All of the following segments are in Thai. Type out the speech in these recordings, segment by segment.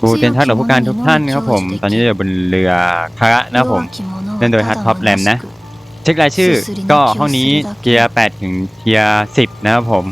กูเจนท่านหรือผู้การทุกท่านครับผม ตอนนี้อยู่บนเรือคาระนะผม เล่นโดยฮาร์ดท็อปแลมนะ เช็ครายชื่อ ก็ห้องนี้เกียร์8ถึงเกียร์10 นะครับผม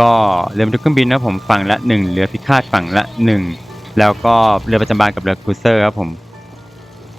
ก็เรือบรรทุกเครื่องบินนะผมฝั่งละ 1 เรือพิฆาตฝั่งละ 1 แล้วก็เรือประจำบานกับเรือครูเซอร์ครับผม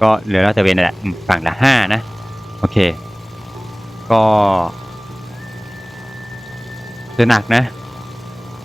ก็เรือลาดตระเวนน่แหละฝั่งละ 5 นะ โอเค ก็จะหนักนะ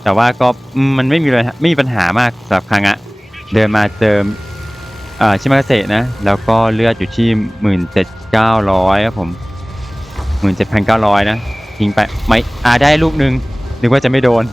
แต่ว่าก็มันไม่มีไม่มีปัญหามากสำหรับครั้งอะเดินมาเจออ่าชิมาเกษนะ แล้วก็เลือดอยู่ที่หมื่นเจ็ดเก้าร้อยครับผมหมื่นเจ็ดพันเก้าร้อยนะทิ้งไปไม่อาได้ลูกหนึ่งนึกว่าจะไม่โดน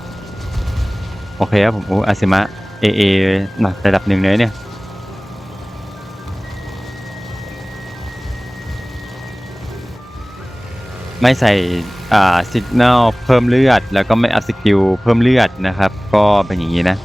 โอเคครับผมโอ้อาซิมะเอเอหนักระดับหนึ่งเลยเนี่ย ไม่ใส่อ่าสิกแนลเพิ่มเลือด แล้วก็ไม่อัพสกิลเพิ่มเลือดนะครับ ก็เป็นอย่างนี้นะ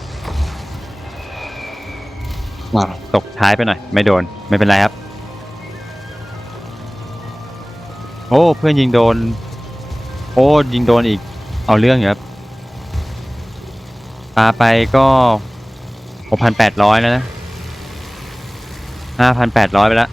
ว้าวตกท้ายไปหน่อย ไม่โดนไม่เป็นไรครับ โอ้เพื่อนยิงโดน โอ้ยิงโดนอีก เอาเรื่องอยู่ครับปาไปก็หกพันแปดร้อยแล้วนะห้าพันแปดร้อยไปแล้ว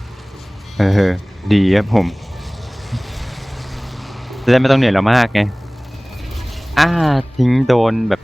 เออดีครับผม จะได้ไม่ต้องเหนื่อยเรามากไงอ่าทิ้งโดนแบบ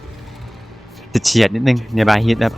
เฉียดๆนิดนึงในบาฮิตครับ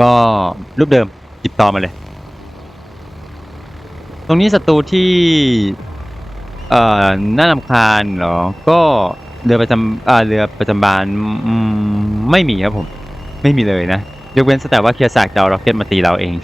ก็รูปเดิมจิบต่อมาเลย ตรงนี้ศัตรูที่ เอ่อน่ารำคาญเหรอ ก็เรือประจำอ่าเรือประจำบานอืมไม่มีครับผม ไม่มีเลยนะ ยกเว้นแต่ว่าเคียร์สากจะเอาร็อกเก็ตมาตีเราเอง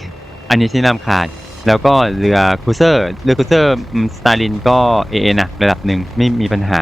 อันนี้ที่น่ารำคาญ แล้วก็เรือครูเซอร์เรือครูเซอร์สตาลินก็เอเอนะระดับหนึ่งไม่มีปัญหา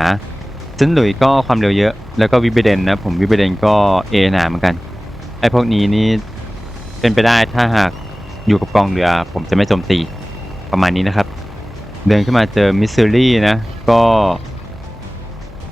ซึนหลุยก็ความเร็วเยอะ แล้วก็วิบเดนนะผมวิบเดนก็เอหนาเหมือนกันไอ้พวกนี้นี่เป็นไปได้ถ้าหากอยู่กับกองเรือ ผมจะไม่โจมตีประมาณนี้นะครับ เดินขึ้นมาเจอมิสซิลี่นะ ก็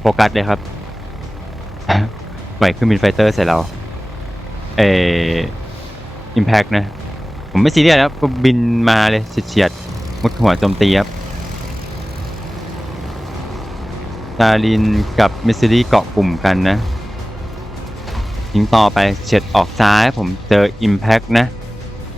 โฟกัสเลยครับไหวเครื่องบินไฟเตอร์ใส่เราเออิมแพกนะ ผมไม่ซีเรียสนะครับก็บินมาเลยเฉียดๆมุดหัวโจมตีครับซาลินกับมิสซิลี่เกาะกลุ่มกันนะทิ้งต่อไปเฉียดออกซ้ายผมเจอ Impact นะ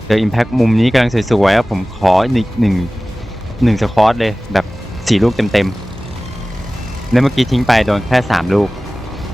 เจอ Impact มุมนี้กำลังสวยๆครับผมขออีกหนึ่งหนึ่งสควอตเลยแบบสี่ลูกเต็มๆ แล้วเมื่อกี้ทิ้งไปโดนแค่สามลูก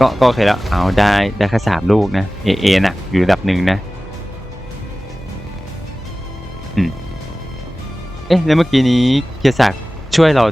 ก็ก็โอเคแล้วเอาได้ได้แค่สามลูกนะ เอเอนะอยู่ระดับหนึ่งนะ เอ๊ะแล้วเมื่อกี้นี้เคียร์ศักดิ์ช่วยเรา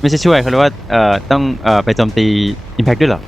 ไม่ใช่ช่วยเขาเรียกว่าเอ่อต้องเอ่อไปโจมตี Impact ด้วยเหรอ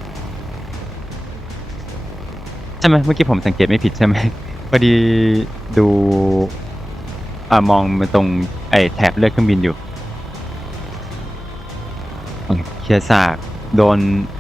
ใช่ไหมเมื่อกี้ผมสังเกตไม่ผิดใช่ไหมพอดีดูอ่ามองมาตรงไอ้แถบเลือดเครื่องบินอยู่เคียร์ศักโดน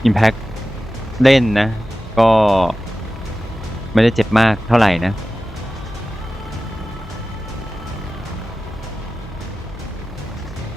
Impact เล่นนะ ก็ไม่ได้เจ็บมากเท่าไหร่นะ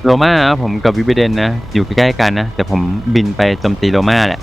โรมาครับผมกับวิบเดนนะ อยู่ใกล้ๆกันนะ แต่ผมบินไปโจมตีโรมาแหละ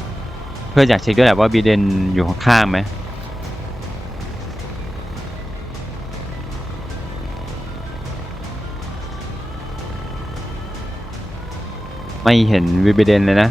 เพื่ออยากเช็คด้วยแหละว่าวิบเดนอยู่ข้างๆไหมไม่เห็นวิบเดนเลยนะ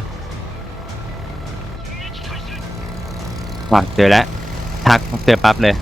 ว่ะเจอแล้ว ทักเจอปั๊บเลย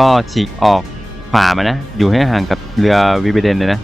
ก็ฉีกออกขวามานะ อยู่ให้ห่างกับเรือวิเบเดนเลยนะ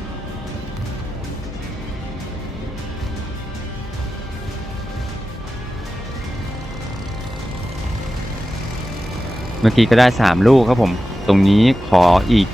เมื่อกี้ก็ได้สามลูกครับผม ตรงนี้ขออีก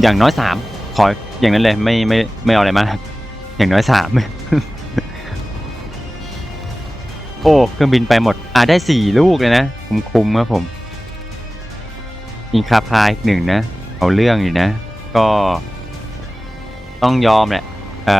อย่างน้อยสามขออย่างนั้นเลยไม่ไม่ไม่เอาอะไรมาก อย่างน้อยสามโอ้ เครื่องบินไปหมด อ่าได้สี่ลูกเลยนะ คุ้มคุ้มๆครับผม อินคาพายหนึ่งนะ เอาเรื่องอยู่นะ ก็ต้องยอมแหละเอ่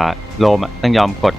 อโลมต้องยอมกด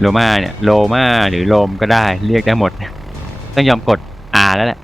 โลมาเนี่ยโลมาหรือโลมก็ได้ เรียกได้หมด ต้องยอมกด R แล้วแหละ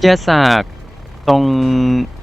เจสากตรง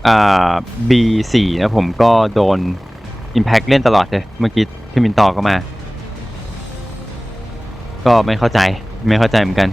อ่า B4 นะผมก็โดน Impact เล่นตลอดเลย เมื่อกี้ที่มินต่อก็มา ก็ไม่เข้าใจ ไม่เข้าใจเหมือนกัน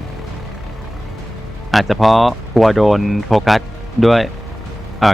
อาจจะเพราะกลัวโดนโฟกัสด้วย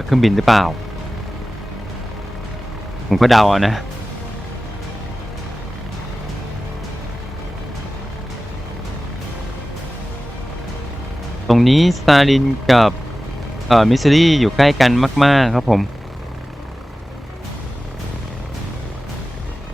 เครื่องบินหรือเปล่า ผมก็เดาเอานะ ตรงนี้สตาลินกับมิสซิลี่อยู่ใกล้กันมาก ๆ ครับผม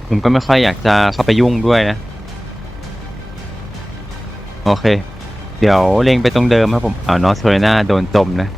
ผมก็ไม่ค่อยอยากจะเข้าไปยุ่งด้วยนะ โอเค เดี๋ยวเล็งไปตรงเดิมครับผมเอานอสโ a รนาโดนจมนะ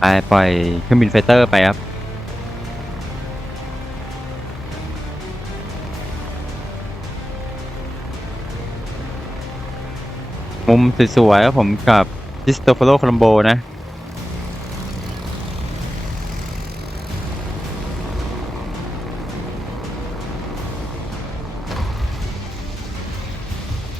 ไปปล่อยเครื่องบินไฟเตอร์ไปครับมุมสวยๆครับผมกับดิสโตฟโลโคลัมโบนะ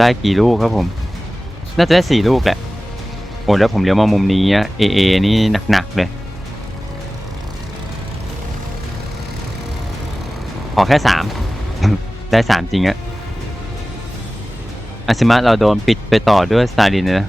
ได้กี่ลูกครับผม น่าจะได้สี่ลูกแหละ โอ้แล้วผมเลี้ยวมามุมนี้เอเอนี่หนักๆเลย ขอแค่สามได้สามจริงอะอาซิมะเราโดนปิดไปต่อด้วยสตาลินเลยนะ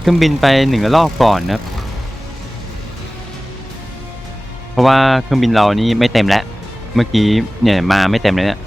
เครื่องบินไปหนึ่งระลอกก่อนนะครับ ราะว่าเครื่องบินเรานี่ไม่เต็มแล้ว เมื่อกี้เนี่ยมาไม่เต็มเลยเนี่ย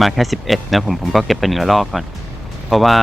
มาแค่สิบเอ็ดนะผมผมก็เก็บไปหนึ่งระลอกก่อน เพราะว่า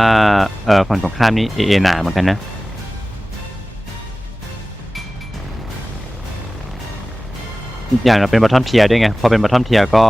เออฝั่งตรงข้ามนี้เอเอหนาเหมือนกันนะอีกอย่างเราเป็นบัตทอมเทียด้วยไง พอเป็นบัตทอมเทียก็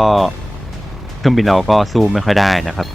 เครื่องบินเราก็สู้ไม่ค่อยได้นะครับ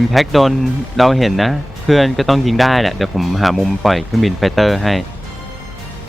Impact โดนเราเห็นนะ เพื่อนก็ต้องยิงได้แหละ เดี๋ยวผมหามุมปล่อยเครื่องบินไฟเตอร์ให้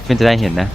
เพื่อนจะได้เห็นนะ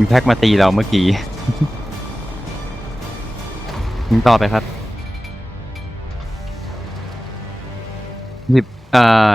Impact มาตีเราเมื่อกี้ ยิงต่อไปครับหยิบเอ่า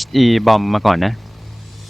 HE บอมมาก่อนนะ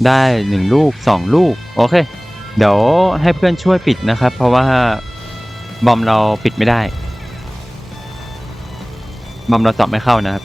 ได้หนึ่งลูกสองลูก โอเค เดี๋ยวให้เพื่อนช่วยปิดนะครับ เพราะว่าบอมเราปิดไม่ได้ บอมเราเจาะไม่เข้านะครับ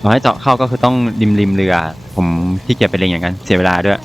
เราให้เจาะเข้าก็คือต้องริมริมเรือ ผมที่เกียจไปเล็งอย่างนั้น เสียเวลาด้วย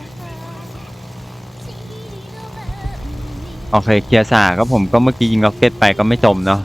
โอเคเคลียร์สาก็ผมก็เมื่อกี้ยิงร็อกเก็ตไปก็ไม่จมเนาะ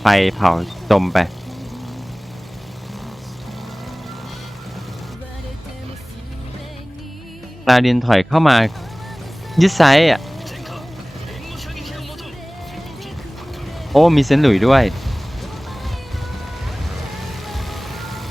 ไฟเผาจมไป ลาดินถอยเข้ามายึดไซส์อะ โอ้ มีเซนหลุยด้วย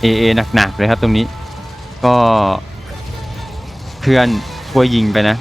เอเอหนักๆเลยครับตรงนี้ ก็เพื่อนช่วยยิงไปนะ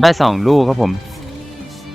ได้สองลูกครับผม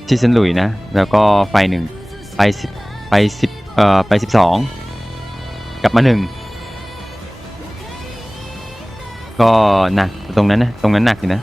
ที่เซนหลุยนะ แล้วก็ไฟหนึ่งไปสิบไปสิบเอ่อ ไปสิบสองกลับมาหนึ่ง ก็หนักตรงนั้นนะตรงนั้นหนักอยู่นะ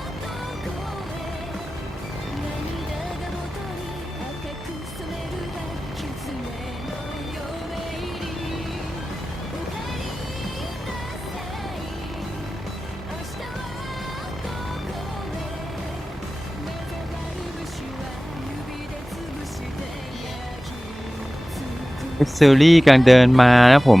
เซิลี่กำลังเดินมานะผม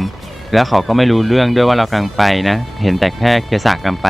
แล้วเขาก็ไม่รู้เรื่องด้วยว่าเรากำลังไปนะ เห็นแต่แค่เคสากกำลังไป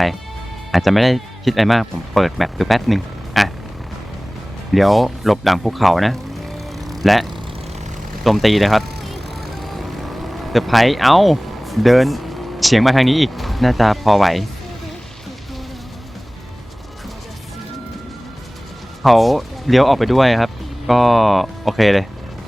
อาจจะไม่ได้คิดอะไรมากผมเปิดแบบดูแป๊บหนึ่งอะเดี๋ยวหลบหลังภูเขานะ และโจมตีเลยครับเซอร์ไพรส์เอ้า เดินเฉียงมาทางนี้อีก น่าจะพอไหว เขาเลี้ยวออกไปด้วยครับ ก็โอเคเลย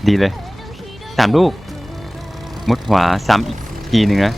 ดีเลยสามลูก มุดขวาซ้ำอีก ทีหนึ่งนะ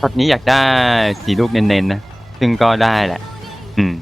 ตอนนี้อยากได้สีลูกเน้นๆนะ ซึ่งก็ได้แหละ อืม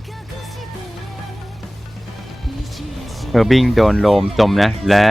เออร์บิงโดนโลมจมนะ และ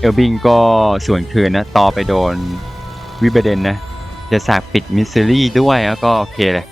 เออร์บิงก็สวนคืนนะต่อไปโดนวิเบเดนนะ จะสากปิดมิสซิลี่ด้วยแล้วก็โอเคเลย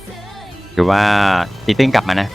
ถือว่าตีตึ้งกลับมานะ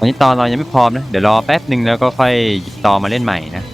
ตอนนี้ตอนเรายังไม่พร้อมนะ เดี๋ยวรอแป๊บหนึ่งแล้วก็ค่อยหยิบตอมาเล่นใหม่นะ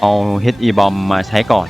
เอา HE bomb มาใช้ก่อน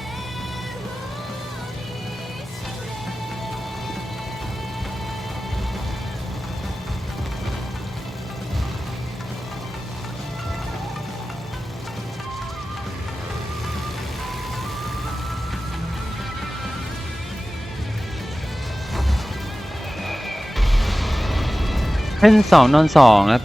เล่นสองนอนสองครับ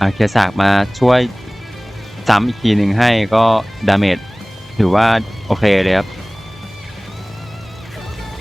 อาเคียสากมาช่วยซ้ำอีกทีหนึ่งให้ก็ดาเมจถือว่าโอเคเลยครับ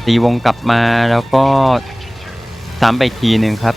ตีวงกลับมาแล้วก็ซ้ำไปทีหนึ่งครับ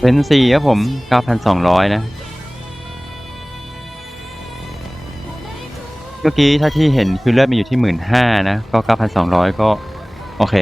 เป็นสี่ครับผม 9,200 นะ เมื่อกี้ถ้าที่เห็นคือเลือดมีอยู่ที่หมื่นห้านะ ก็เก้าพันสองร้อยก็ โอเค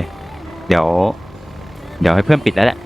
เดี๋ยว เดี๋ยวให้เพื่อนปิดแล้วแหละ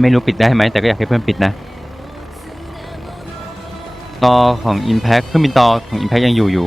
ไม่รู้ปิดได้ไหม แต่ก็อยากให้เพื่อนปิดนะ ต่อของ Impact เครื่องบินต่อของ Impact ยังอยู่อยู่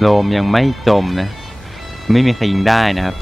โลมยังไม่จมนะ ไม่มีใครยิงได้นะครับ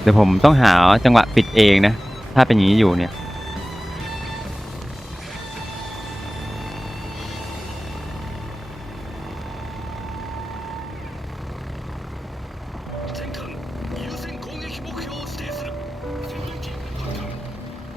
เดี๋ยวผมต้องหาจังหวะปิดเองนะ ถ้าเป็นอย่างนี้อยู่เนี่ย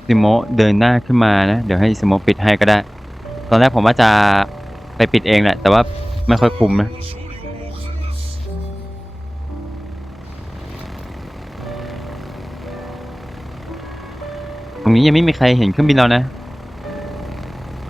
ซิโมเดินหน้าขึ้นมานะ เดี๋ยวให้ซิโมปิดให้ก็ได้ ตอนแรกผมว่าจะ ไปปิดเองแหละ แต่ว่าไม่ค่อยคุ้มนะตรงนี้ยังไม่มีใครเห็นเครื่องบินเรานะ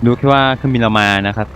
ดูแค่ว่าเครื่องบินเรามานะครับ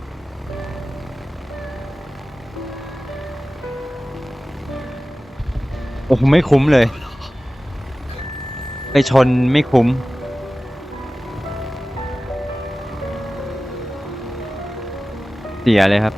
โอ้ไม่คุ้มเลย ไปชนไม่คุ้ม สียเลยครับ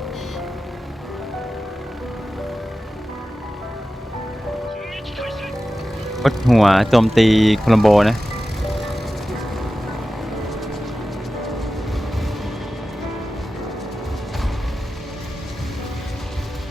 กดหัวโจมตีโคลัมโบนะ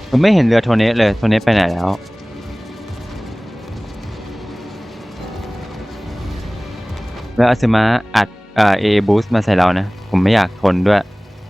ผมไม่เห็นเรือโทเนสเลย โทเนสไปไหนแล้วแล้วอาซึมะอัดเอ่อ A boost มาใส่เรานะ ผมไม่อยากทนด้วย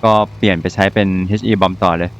ก็เปลี่ยนไปใช้เป็น HE bomb ต่อเลย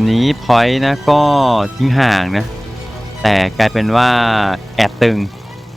มนี้พอยต์นะก็ทิ้งห่างนะ แต่กลายเป็นว่าแอบตึง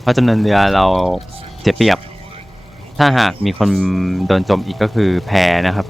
เพราะจำนวนเรือเราเสียเปรียบ ถ้าหากมีคนโดนจมอีกก็คือแพ้นะครับ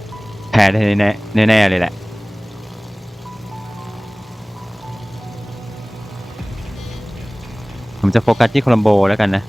แพ้ได้แน่แน่ๆเลยแหละผมจะโฟกัสที่โคลัมโบแล้วกันนะ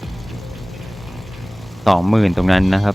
สองหมื่นตรงนั้นนะครับ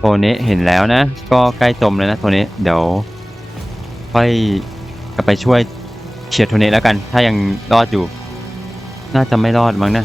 โทนี้เห็นแล้วนะ ก็ใกล้จมแล้วนะโทนี้เดี๋ยว ค่อยกลับไปช่วยเฉียดโทนี้แล้วกัน ถ้ายังรอดอยู่ น่าจะไม่รอดมั้งนะ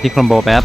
ที่คอมโบแป๊บ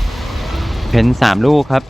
เพนสามลูกครับ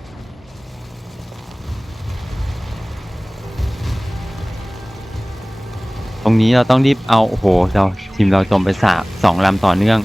รงนี้เราต้องรีบเอาโอ้โหเราทีมเราจมไปสาสองลำต่อเนื่อง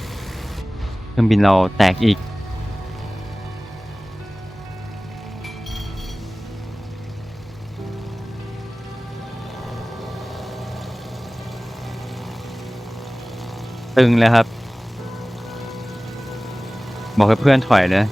เครื่องบินเราแตกอีก ตึงเลยครับ บอกให้เพื่อนถอยเลย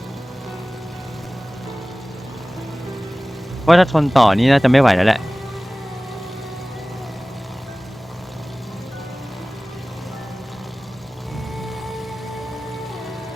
ว่าถ้าทนต่อนี่น่าจะไม่ไหวแล้วแหละ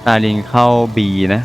ตาลิงเข้าบีนะ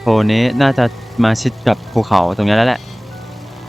โทนี้น่าจะมาชิดกับภูเขาตรงนี้แล้วแหละ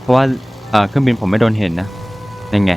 เพราะว่าเอ่อเครื่องบินผมไม่โดนเห็นนะยังไง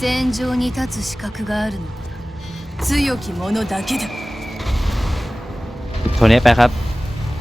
戦場に立つ資格があるのは強き者だけだ โทนี้ไปครับ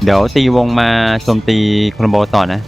เดี๋ยวตีวงมาโจมตีโคลอมโบต่อนะ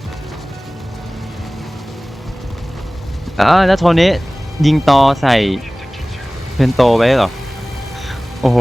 อ่าแล้วโทนี้ยิงตอใส่เพนโตไว้เหรอ โอ้โห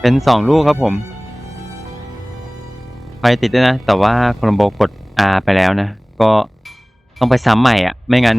เป็นสองลูกครับผมไฟติดด้วยนะ แต่ว่าโคลอมโบกด R ไปแล้วนะ ก็ต้องไปซ้ำใหม่อะ ไม่งั้น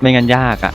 ไม่งั้นยากอะ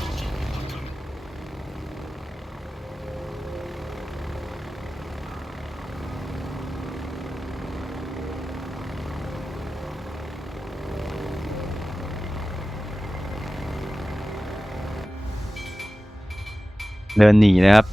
เดินหนีเลยครับ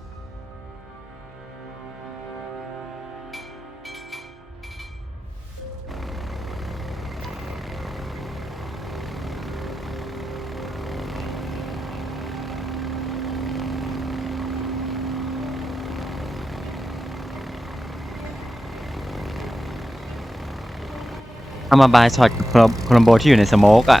เอามาบายช็อตกับโคลัมโบที่อยู่ในสโมกอะ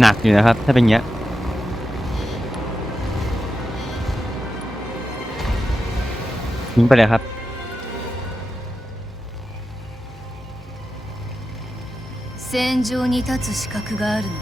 หนักอยู่นะครับ ถ้าเป็นอย่างเงี้ย ทิ้งไปเลยครับ 戦場に立つ資格があるのは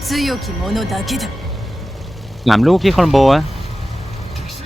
強き者だけだ หลามลูกที่โคลัมโบอะ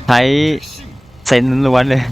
ใช้เซนล้วนๆเลย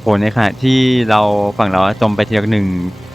โหในขณะที่เราฝั่งเราจมไปทีละหนึ่ง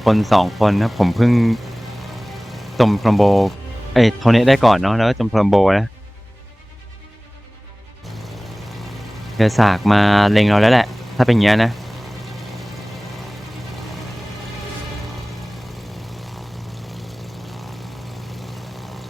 คนสองคนนะผมเพิ่งจมโคลัมโบ เอ้ยโทเนตได้ก่อนเนาะแล้วก็จมโคลัมโบนะ เดือสากมาเล็งเราแล้วแหละ ถ้าเป็นอย่างเงี้นะ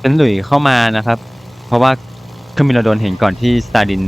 เป็นหลุยเข้ามานะครับ เพราะว่าเครื่องบินเราโดนเห็นก่อนที่สตาร์ดิน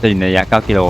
จะอยู่ในระยะ 9 กิโล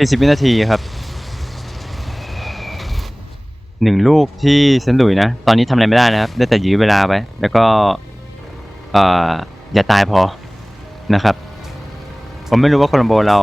40วินาทีครับ หนึ่งลูกที่เซนต์หลุยนะ ตอนนี้ทำอะไรไม่ได้นะครับ ได้แต่ยื้อเวลาไว้ แล้วก็เอ่ออย่าตายพอนะครับ ผมไม่รู้ว่าโคลัมโบเรา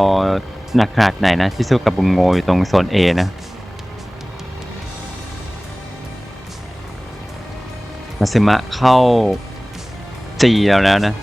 หนักขนาดไหนนะ ที่สู้กับบุงโงอยู่ตรงโซน A นะมาซึมะเข้า G แล้วแล้วนะ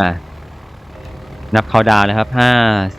มานับเขาดาวนะครับห้า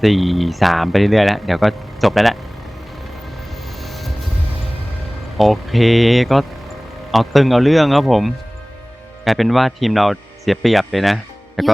สี่สามไปเรื่อยๆแล้ว เดี๋ยวก็จบแล้วแหละ โอเคก็เอาตึงเอาเรื่องครับผม กลายเป็นว่าทีมเราเสียเปรียบเลยนะแต่ก็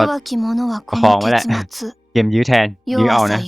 ประคองไว้แหละเกมยื้อแทน ยื้อเอานะ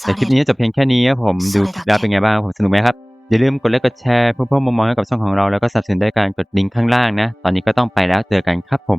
แต่คลิปนี้จบเพียงแค่นี้ครับผม ดูดาวเป็นไงบ้างผมสนุกไหมครับ อย่าลืมกดไลค์กดแชร์เพื่อเพิ่มมุมมองให้กับช่องของเราแล้วก็สับสนได้การกดลิงก์ข้างล่างนะ ตอนนี้ก็ต้องไปแล้วเจอกันครับผม